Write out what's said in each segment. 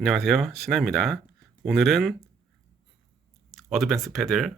안녕하세요. 신하입니다. 오늘은 어드밴스 패들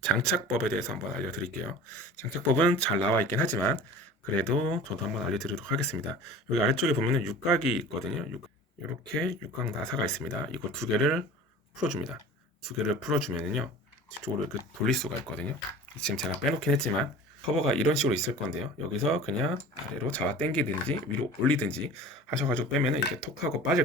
장착법에 대해서 한번 알려드릴게요. 장착법은 잘 나와 있긴 하지만 그래도 저도 한번 알려드리도록 하겠습니다. 여기 아래쪽에 보면은 육각이 있거든요. 육- 이렇게 육각 나사가 있습니다. 이거 두 개를 풀어줍니다. 두 개를 풀어주면은요. 뒤쪽으로 이렇게 돌릴 수가 있거든요. 지금 제가 빼놓긴 했지만 커버가 이런 식으로 있을 건데요. 여기서 그냥 아래로 잡아 당기든지 위로 올리든지 하셔가지고 빼면은 이렇게 톡 하고 빠질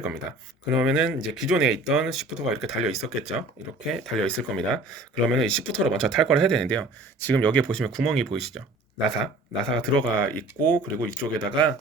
겁니다. 그러면은 이제 기존에 있던 시프터가 이렇게 달려 있었겠죠. 이렇게 달려 있을 겁니다. 그러면은 이 시프터로 먼저 탈거를 해야 되는데요. 지금 여기에 보시면 구멍이 보이시죠? 나사, 나사가 들어가 있고 그리고 이쪽에다가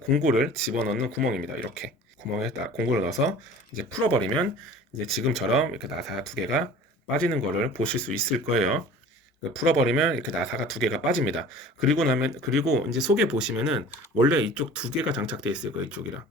공구를 집어넣는 구멍입니다. 이렇게 구멍에 다 공구를 넣어서 이제 풀어버리면 이제 지금처럼 이렇게 나사 두 개가 빠지는 거를 보실 수 있을 거예요. 그 풀어버리면 이렇게 나사가 두 개가 빠집니다. 그리고 나면 그리고 이제 속에 보시면은 원래 이쪽 두 개가 장착되어 있을 거예요. 이쪽이랑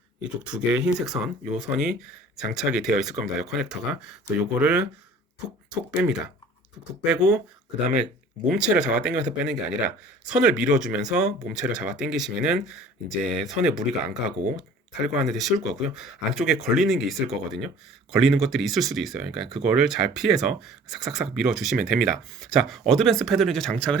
이쪽 두 개의 흰색 선, 요 선이 장착이 되어 있을 겁니다. 이 커넥터가. 그래서 요거를 톡톡 뺍니다. 톡톡 빼고 그 다음에 몸체를 잡아 당겨서 빼는 게 아니라 선을 밀어주면서 몸체를 잡아 당기시면은 이제 선에 무리가 안 가고 탈거하는 데 쉬울 거고요. 안쪽에 걸리는 게 있을 거거든요. 걸리는 것들이 있을 수도 있어요. 그러니까 그거를 잘 피해서 싹싹싹 밀어주시면 됩니다. 자, 어드밴스 패드를 이제 장착을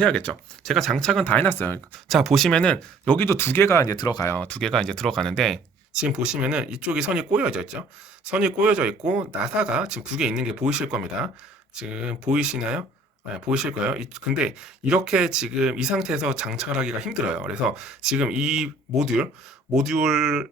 해야겠죠. 제가 장착은 다 해놨어요. 자, 보시면은 여기도 두 개가 이제 들어가요. 두 개가 이제 들어가는데 지금 보시면은 이쪽이 선이 꼬여져 있죠. 선이 꼬여져 있고 나사가 지금 두 개 있는 게 보이실 겁니다. 지금 보이시나요? 네, 보이실 거예요. 이- 근데 이렇게 지금 이 상태에서 장착을 하기가 힘들어요. 그래서 지금 이 모듈, 모듈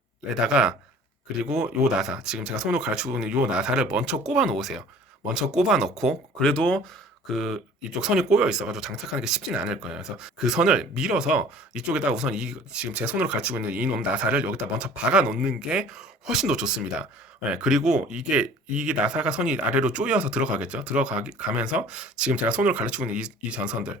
에다가 그리고 요 나사, 지금 제가 손으로 가르치고 있는 요 나사를 먼저 꼽아 놓으세요. 먼저 꼽아 놓고 그래도 그 이쪽 선이 꼬여 있어가지고 장착하는 게 쉽지는 않을 거예요. 그래서 그 선을 밀어서 이쪽에다 우선 이 지금 제 손으로 가르치고 있는 이놈 나사를 여기다 먼저 박아 놓는 게 훨씬 더 좋습니다. 예, 그리고 이게 이게 나사가 선이 아래로 쪼여서 들어가겠죠. 들어가면서 지금 제가 손으로 가르치고 있는 이, 이 전선들,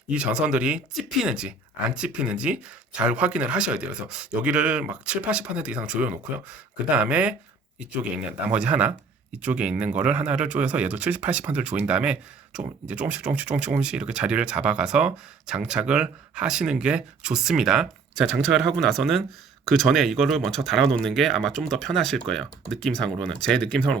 이 전선들이 찝히는지 안 찝히는지 잘 확인을 하셔야 돼요. 그래서 여기를 막 7, 80% 이상 조여놓고요. 그 다음에 이쪽에 있는 나머지 하나, 이쪽에 있는 거를 하나를 조여서 얘도 70, 80%를 조인 다음에 좀 이제 조금씩 조금씩 조금씩 조금씩 이렇게 자리를 잡아가서 장착을 하시는 게 좋습니다. 자, 장착을 하고 나서는 그 전에 이거를 먼저 달아놓는 게 아마 좀 더 편하실 거예요. 느낌상으로는 제 느낌상으로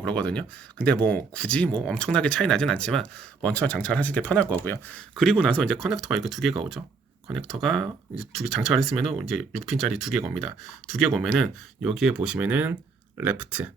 그러거든요. 근데 뭐 굳이 뭐 엄청나게 차이 나진 않지만 먼저 장착을 하시는 게 편할 거고요. 그리고 나서 이제 커넥터가 이렇게 두 개가 오죠. 커넥터가 두 개 장착을 했으면은 이제 6핀짜리 두 개가 옵니다. 두 개가 오면은 여기에 보시면은 레프트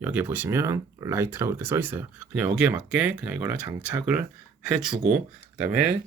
여기에 보시면 라이트라고 이렇게 써 있어요. 그냥 여기에 맞게 그냥 이걸 장착을 해주고 그다음에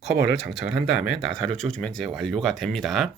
커버를 장착을 한 다음에 나사를 씌워주면 이제 완료가 됩니다.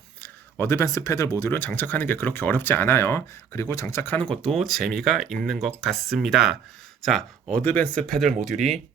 어드밴스 패들 모듈은 장착하는 게 그렇게 어렵지 않아요. 그리고 장착하는 것도 재미가 있는 것 같습니다. 자, 어드밴스 패들 모듈이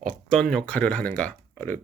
어떤 역할을 하는가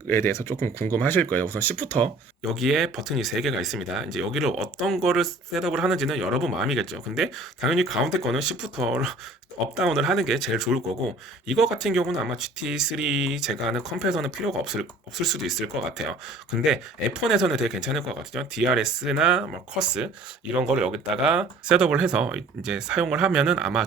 에 대해서 조금 궁금하실 거예요. 우선 시프터 여기에 버튼이 3개가 있습니다. 이제 여기를 어떤 거를 셋업을 하는지는 여러분 마음이겠죠. 근데 당연히 가운데 거는 시프터를 업다운을 하는 게 제일 좋을 거고 이거 같은 경우는 아마 GT3 제가 아는 컴패서는 필요가 없을 없을 수도 있을 것 같아요. 근데 F1에서는 되게 괜찮을 것 같죠. DRS나 뭐 커스 이런 거를 여기다가 셋업을 해서 이제 사용을 하면은 아마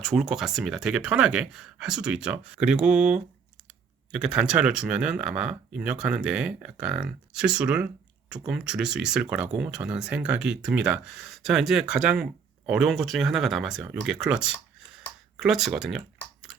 좋을 것 같습니다. 되게 편하게 할 수도 있죠. 그리고 이렇게 단차를 주면은 아마 입력하는데 약간 실수를 조금 줄일 수 있을 거라고 저는 생각이 듭니다. 자, 이제 가장 어려운 것 중에 하나가 남았어요. 요게 클러치. 클러치거든요.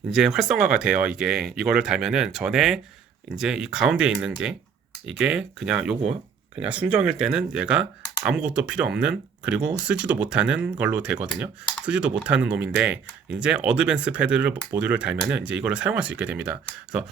이제 활성화가 돼요. 이게 이거를 달면은 전에 이제 이 가운데에 있는 게 이게 그냥 요거 그냥 순정일 때는 얘가 아무것도 필요 없는 그리고 쓰지도 못하는 걸로 되거든요. 쓰지도 못하는 놈인데 이제 어드밴스 패드를 모듈을 달면은 이제 이거를 사용할 수 있게 됩니다. 그래서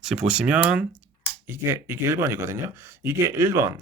지금 보시면 이게 이게 1번이거든요. 이게 1번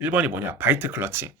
1번이 뭐냐? 바이트 클러치.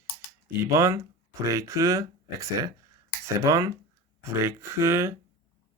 2번 브레이크 엑셀. 3번 브레이크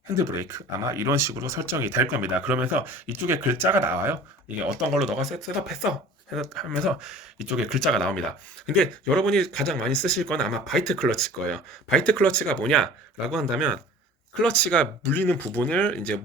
핸드 브레이크. 아마 이런 식으로 설정이 될 겁니다. 그러면서 이쪽에 글자가 나와요. 이게 어떤 걸로 너가 셋- 셋업했어. 하면서 이쪽에 글자가 나옵니다. 근데 여러분이 가장 많이 쓰실 건 아마 바이트 클러치일 거예요. 바이트 클러치가 뭐냐라고 한다면 클러치가 물리는 부분을 이제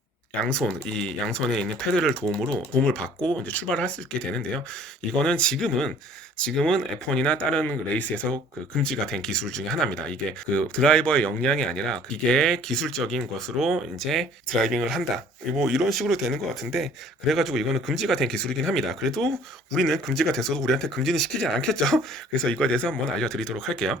양손 이 양손에 있는 패드를 도움으로 도움을 받고 이제 출발을 할 수 있게 되는데요. 이거는 지금은 지금은 F1이나 다른 레이스에서 그 금지가 된 기술 중에 하나입니다. 이게 그 드라이버의 역량이 아니라 이게 기술적인 것으로 이제 드라이빙을 한다. 뭐 이런 식으로 되는 것 같은데 그래가지고 이거는 금지가 된 기술이긴 합니다. 그래도 우리는 금지가 됐어도 우리한테 금지는 시키지 않겠죠. 그래서 이거에 대해서 한번 알려드리도록 할게요.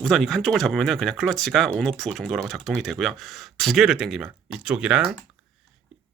우선 이거 한쪽을 잡으면은 그냥 클러치가 온오프 정도라고 작동이 되고요. 두 개를 당기면 이쪽이랑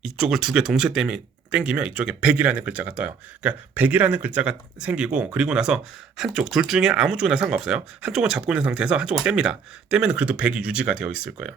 이쪽을 두 개 동시에 떼면 땡기면 이쪽에 100이라는 글자가 떠요. 그러니까 100이라는 글자가 생기고 그리고 나서 한쪽 둘 중에 아무 쪽이나 상관없어요. 한쪽은 잡고 있는 상태에서 한쪽은 뗍니다. 떼면 그래도 100이 유지가 되어 있을 거예요.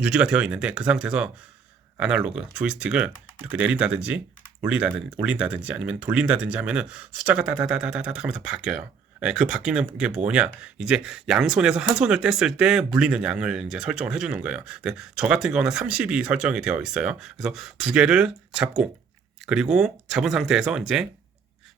유지가 되어 있는데 그 상태에서 아날로그 조이스틱을 이렇게 내린다든지 올린다든지 아니면 돌린다든지 하면은 숫자가 따다다다다다 하면서 바뀌어요. 예, 그 바뀌는 게 뭐냐? 이제 양손에서 한 손을 뗐을 때 물리는 양을 이제 설정을 해주는 거예요. 근데 저 같은 경우는 30이 설정이 되어 있어요. 그래서 두 개를 잡고 그리고 잡은 상태에서 이제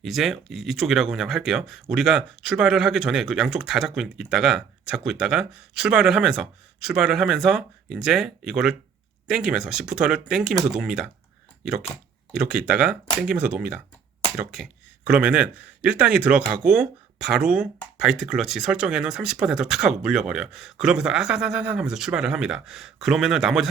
이제 이- 이쪽이라고 그냥 할게요. 우리가 출발을 하기 전에 그 양쪽 다 잡고 있- 있다가 잡고 있다가 출발을 하면서 출발을 하면서 이제 이거를 땡기면서 시프터를 땡기면서 놉니다. 이렇게 이렇게 있다가 땡기면서 놉니다. 이렇게 그러면은 1단이 들어가고 바로 바이트 클러치 설정에는 30%로 탁 하고 물려버려요. 그러면서 아가가가가 하면서 출발을 합니다. 그러면은 나머지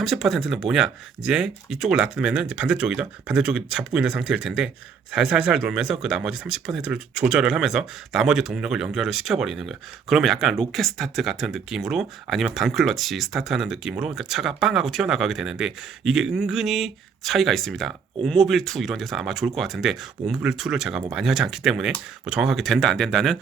30%는 뭐냐? 이제 이쪽을 놔두면은 이제 반대쪽이죠. 반대쪽이 잡고 있는 상태일 텐데 살살살 놀면서 그 나머지 30%를 조절을 하면서 나머지 동력을 연결을 시켜버리는 거예요. 그러면 약간 로켓 스타트 같은 느낌으로 아니면 반클러치 스타트하는 느낌으로 그러니까 차가 빵 하고 튀어나가게 되는데 이게 은근히 차이가 있습니다. 오모빌 2 이런 데서 아마 좋을 것 같은데 오모빌 2를 제가 뭐 많이 하지 않기 때문에 뭐 정확하게 된다 안 된다는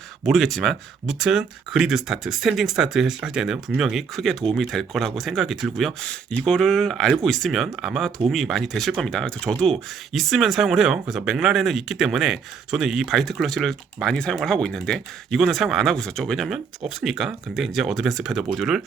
모르겠지만 무튼 그리드 스타트, 스탠딩 스타트 할 때는 분명히 크게 도움이 될 거라고 생각이 들고요. 이거를 알고 있으면 아마 도움이 많이 되실 겁니다. 그래서 저도 있으면 사용을 해요. 그래서 맥라렌은 있기 때문에 저는 이 바이트 클러치를 많이 사용을 하고 있는데 이거는 사용 안 하고 있었죠. 왜냐면 없으니까. 근데 이제 어드밴스 패드 모듈을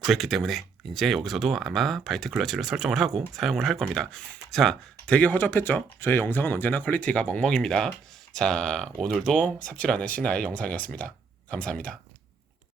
구했기 때문에 이제 여기서도 아마 바이트 클러치를 설정을 하고 사용을 할 겁니다. 자, 되게 허접했죠? 저의 영상은 언제나 퀄리티가 멍멍입니다. 자, 오늘도 삽질하는 신하의 영상이었습니다. 감사합니다.